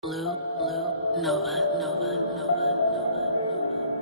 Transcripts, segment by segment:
Blue, blue, nova, nova, nova, nova, nova.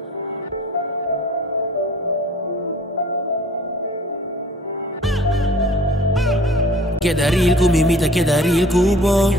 Chiedarilku, mi imita il cubo.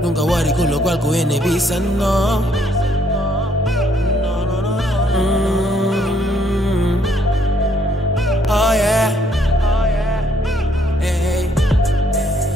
Nunca guari con lo e ne pisa no.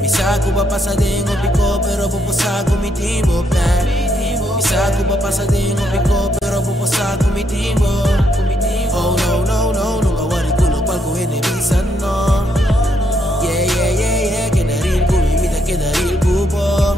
Bisa ko ba pa sa dingopi ko pero pupusa kumitimbo plan eh. Bisa ko ba pa sa dingopi ko pero pupusa kumitimbo Oh no no no no kawari kulo palko inibisan no. Yeah yeah yeah yeah kinaril kumimita kinaril kubo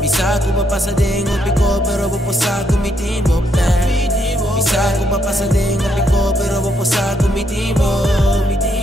Bisa ko ba pa sa dingopi ko pero pupusa kumitimbo plan eh. Bisa ko ba pa sa dingopi ko pero pupusa kumitimbo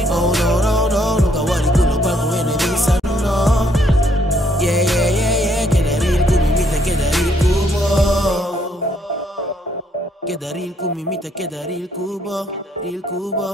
Oh Queda real kumimita, queda real kubo Real kubo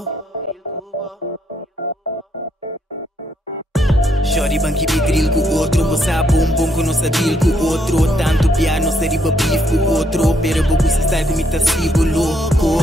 Shorty banchi drill cu outro Bossa bom bom com nossa deal com outro Tanto piano se riba beef com outro Pero bobo se style com mita sibo louco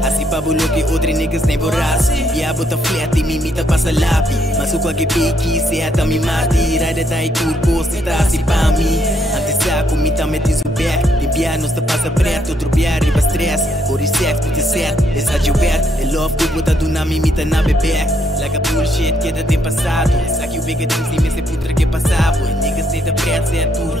Assim pa bolo que outro niggas nem borraço Pia bota flat e mimita passa lápis Mas o qualquer pique se ata me mate Rada da e curvo se tá assim pa mim Antes saco me tá metendo o back. Tem piano se passa preto Outro pia riba stress. Por isso é que set Essa de É love que bota do na mimita na bebê Like bullshit que ainda tem passado Essa que o dizem esse putra que passava Niggas nem da preto, é tudo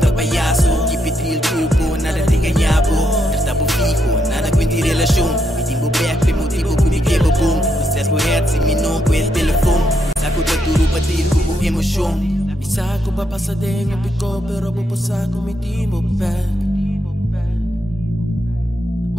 da palhaço Keep it real nada te ganhavo Tratava fico, nada com de relação Me timbo back, tem motivo com me quebra boom Processo correto, se me não com esse telefone Saco da duro, batir com o emoção Mi saco pa pasadinho pico pero po saco mi timbo back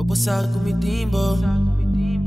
Po saco mi timbo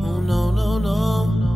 Oh no no no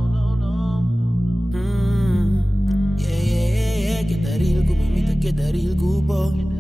Mm. Yeah yeah